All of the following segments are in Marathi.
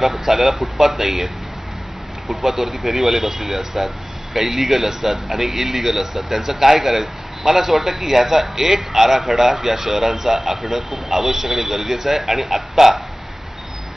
चालायला फुटपाथ नाही आहेत फुटपाथवरती फेरीवाले बसलेले असतात काही लिगल असतात आणि इलिगल असतात. त्यांचं काय करायचं? मला असं वाटतं की ह्याचा एक आराखडा या शहरांचा आखणं खूप आवश्यक आणि गरजेचं आहे आणि आत्ता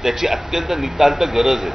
त्याची अत्यंत नितांत गरज आहे.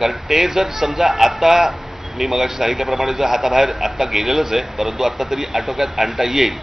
कारण ते जर समजा आता मी मगाशी सांगितल्याप्रमाणे जर हाताबाहेर आत्ता गेलेलंच आहे परंतु आत्ता तरी आटोक्यात आणता येईल.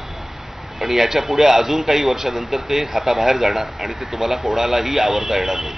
पण याच्यापुढे अजून काही वर्षानंतर ते हाताबाहेर जाणार आणि ते तुम्हाला कोणालाही आवरता येणार नाही.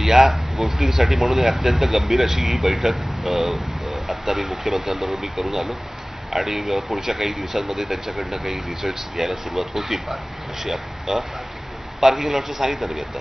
आणि या गोष्टींसाठी म्हणून ही अत्यंत गंभीर अशी ही बैठक आत्ता मी मुख्यमंत्र्यांबरोबर मी करून आलो. आणि पुढच्या काही दिवसांमध्ये त्यांच्याकडनं काही रिझल्ट्स यायला सुरुवात होतील. अशी पार्किंग लॉटचं सांगितलं ना मी आता.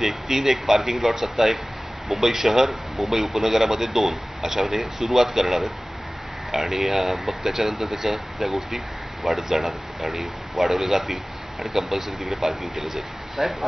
ते तीन एक पार्किंग लॉट्स आत्ता एक मुंबई शहर मुंबई उपनगरामध्ये दोन अशामध्ये सुरुवात करणार आहेत. आणि मग त्याच्यानंतर त्याचं त्या गोष्टी वाढत जाणार आहेत. आणि वाढवल्या जातील आणि कंपल्सरी तिकडे पार्किंग केलं जाईल. साहेब